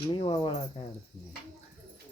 मी वावळा काय अडचण नाही.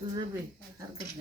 तुझं बी हरकत.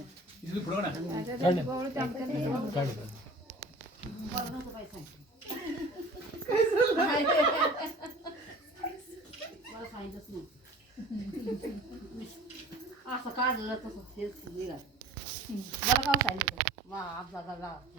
असं काढलं तसं हेच निघाल. मला काय सांगितलं? मा आमचा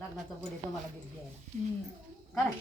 लग्नाचा बुडे तुम्हाला दिली. द्यायला काय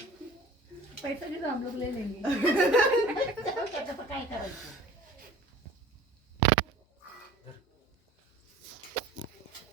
पैसा भी तो हम लोग ले लेंगे त्याचं काय करायचं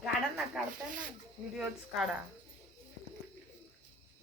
काढा ना काढताय ना. व्हिडिओच काढा.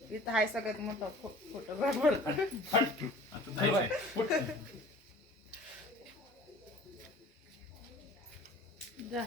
इथं आहे सगळ्यात मोठा फोटोग्राफर जा.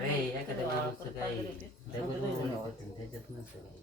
ए, एखाद्या वाळ माणूसचं करता काही वगैरे ते. डबल वजन होतं, त्याच्यात नसतं काही.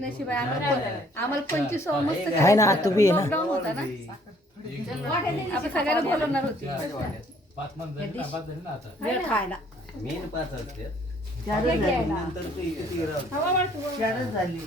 नशीब आहे आम्हाला आम्हाला पंचवीस मस्त आहे ना, तू बी लॉकडाऊन होता ना. एक आपण सगळ्याला बोलवणार होती. पाच माणसं पाच आता. खायला मेन पाच असते हे. नंतर ते झाली.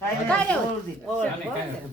काय नाही त्यांना तर.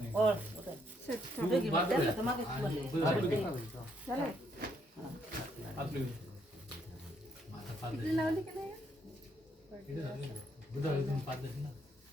लावली की नाही?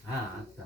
हा आता.